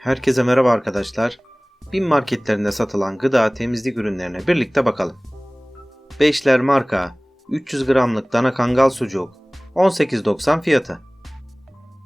Herkese merhaba arkadaşlar. Bin marketlerinde satılan gıda temizlik ürünlerine birlikte bakalım. Beşler marka 300 gramlık dana kangal sucuk 18.90 fiyatı.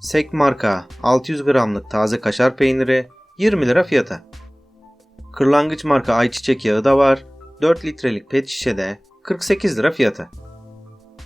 Sek marka 600 gramlık taze kaşar peyniri 20 lira fiyatı. Kırlangıç marka ayçiçek yağı da var. 4 litrelik pet şişede 48 lira fiyatı.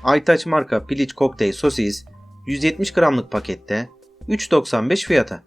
Aytaç marka piliç kokteyl sosis 170 gramlık pakette 3.95 fiyatı.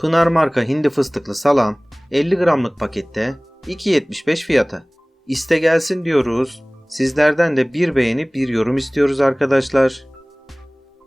Pınar marka hindi fıstıklı salam 50 gramlık pakette 2.75 fiyatı. İste gelsin diyoruz. Sizlerden de bir beğeni bir yorum istiyoruz arkadaşlar.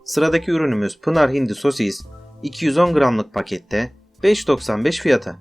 Sıradaki ürünümüz Pınar hindi sosis 210 gramlık pakette 5.95 fiyatı.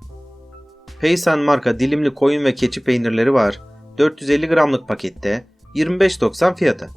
Peysan marka dilimli koyun ve keçi peynirleri var. 450 gramlık pakette 25.90 fiyatı.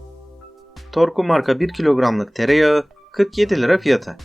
Torku marka 1 kilogramlık tereyağı 47 lira fiyatı.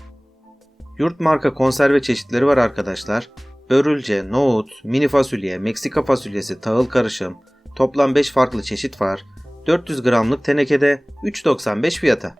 Yurt marka konserve çeşitleri var arkadaşlar. Börülce, nohut, mini fasulye, Meksika fasulyesi, tahıl karışım, toplam 5 farklı çeşit var. 400 gramlık tenekede 3.95 fiyata.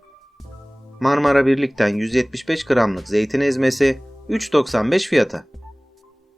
Marmara Birlik'ten 175 gramlık zeytin ezmesi 3.95 fiyata.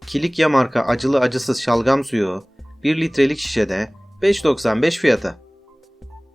Kilikya marka acılı acısız şalgam suyu 1 litrelik şişede 5.95 fiyata.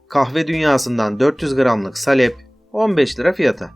Kahve dünyasından 400 gramlık salep 15 lira fiyata.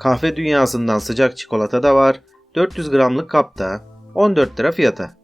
Kahve dünyasından sıcak çikolata da var. 400 gramlık kapta 14 lira fiyata.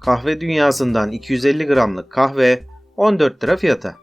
Kahve dünyasından 250 gramlık kahve 14 lira fiyata.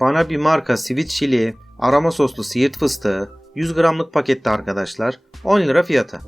Bana bir marka sweet chili aroma soslu siirt fıstığı 100 gramlık pakette arkadaşlar 10 lira fiyata.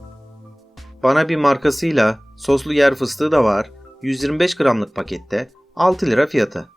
Bana bir markasıyla soslu yer fıstığı da var 125 gramlık pakette 6 lira fiyata.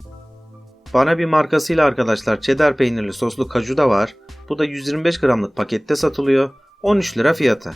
Bana bir markasıyla arkadaşlar cheddar peynirli soslu kaju da var. Bu da 125 gramlık pakette satılıyor. 13 lira fiyatı.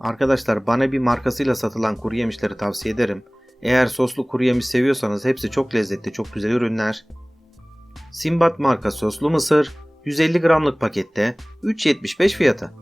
Arkadaşlar bana bir markasıyla satılan kuru yemişleri tavsiye ederim. Eğer soslu kuru yemiş seviyorsanız hepsi çok lezzetli, çok güzel ürünler. Simbat marka soslu mısır 150 gramlık pakette 3.75 fiyatı.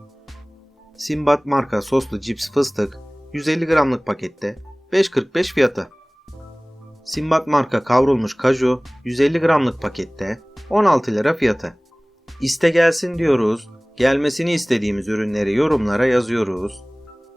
Simbat marka soslu cips fıstık 150 gramlık pakette 5.45 fiyatı. Simbat marka kavrulmuş kaju 150 gramlık pakette 16 lira fiyatı. İste gelsin diyoruz. Gelmesini istediğimiz ürünleri yorumlara yazıyoruz.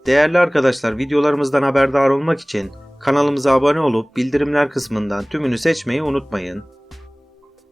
Değerli arkadaşlar videolarımızdan haberdar olmak için kanalımıza abone olup bildirimler kısmından tümünü seçmeyi unutmayın.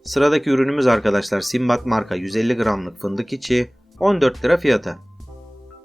Sıradaki ürünümüz arkadaşlar Simbat marka 150 gramlık fındık içi 14 lira fiyatı.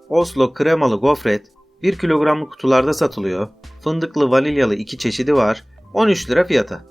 Oslo kremalı gofret 1 kilogramlık kutularda satılıyor. Fındıklı vanilyalı iki çeşidi var 13 lira fiyatı.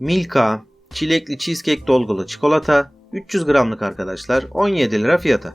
Milka, çilekli cheesecake dolgulu çikolata 300 gramlık arkadaşlar 17 lira fiyatı.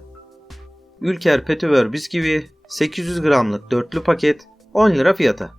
Ülker Petüver bisküvi 800 gramlık dörtlü paket 10 lira fiyatı.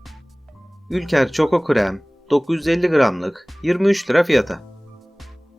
Ülker Çoko Krem 950 gramlık 23 lira fiyatı.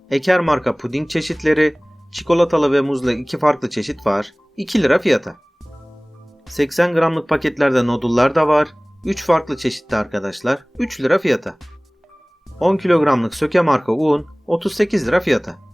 Eker marka puding çeşitleri çikolatalı ve muzlu iki farklı çeşit var 2 lira fiyatı. 80 gramlık paketlerde nodullar da var 3 farklı çeşitte arkadaşlar 3 lira fiyatı. 10 kilogramlık söke marka un 38 lira fiyatı.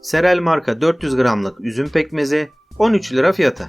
Serel marka 400 gramlık üzüm pekmezi 13 lira fiyatı.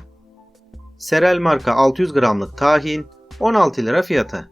Serel marka 600 gramlık tahin 16 lira fiyatı.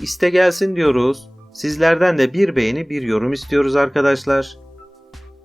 İste gelsin diyoruz. Sizlerden de bir beğeni bir yorum istiyoruz arkadaşlar.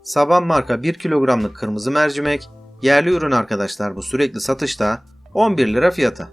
Saban marka 1 kilogramlık kırmızı mercimek yerli ürün arkadaşlar bu sürekli satışta 11 lira fiyatı.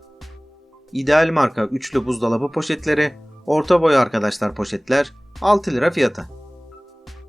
İdeal marka üçlü buzdolabı poşetleri orta boy arkadaşlar poşetler 6 lira fiyatı.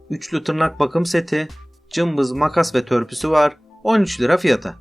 Üçlü tırnak bakım seti cımbız, makas ve törpüsü var 13 lira fiyatı.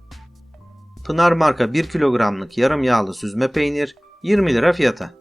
Pınar marka 1 kilogramlık yarım yağlı süzme peynir 20 lira fiyatı.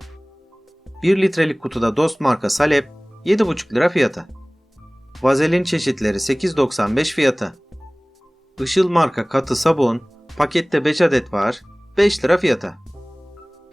1 litrelik kutuda Dost marka salep 7,5 lira fiyatı. Vazelin çeşitleri 8.95 fiyatı. Işıl marka katı sabun pakette 5 adet var 5 lira fiyatı.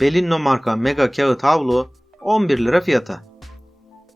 Belinno marka mega kağıt havlu 11 lira fiyatı.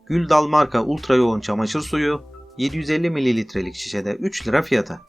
Güldal marka ultra yoğun çamaşır suyu 750 mililitrelik şişede 3 lira fiyatı.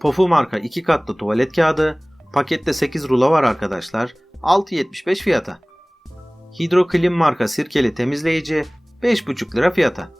Pofu marka 2 katlı tuvalet kağıdı pakette 8 rulo var arkadaşlar 6.75 fiyata. Hidroklim marka sirkeli temizleyici 5,5 lira fiyata.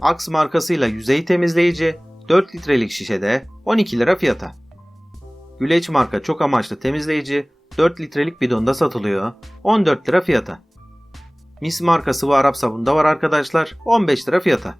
Axe markasıyla yüzey temizleyici 4 litrelik şişede 12 lira fiyata. Güleç marka çok amaçlı temizleyici 4 litrelik bidonda satılıyor 14 lira fiyata. Mis marka sıvı Arap sabunda var arkadaşlar 15 lira fiyata.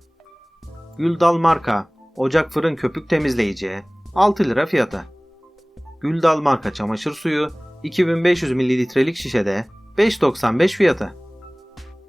Güldal marka ocak fırın köpük temizleyici 6 lira fiyata. Güldal marka çamaşır suyu 2500 mililitrelik şişede 5.95 fiyatı.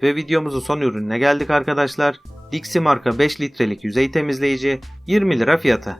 Ve videomuzun son ürününe geldik arkadaşlar. Dixie marka 5 litrelik yüzey temizleyici 20 lira fiyatı.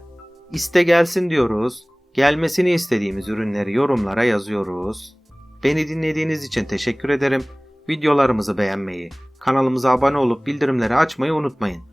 İste gelsin diyoruz. Gelmesini istediğimiz ürünleri yorumlara yazıyoruz. Beni dinlediğiniz için teşekkür ederim. Videolarımızı beğenmeyi, kanalımıza abone olup bildirimleri açmayı unutmayın.